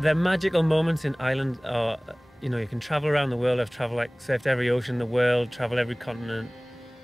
The magical moments in Ireland are, you know, you can travel around the world. I've traveled like surfed every ocean in the world, traveled every continent,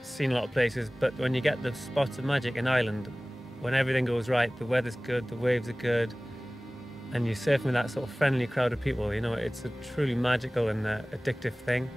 seen a lot of places. But when you get the spots of magic in Ireland, when everything goes right, the weather's good, the waves are good, and you're surfing with that sort of friendly crowd of people, you know, it's a truly magical and uh, addictive thing.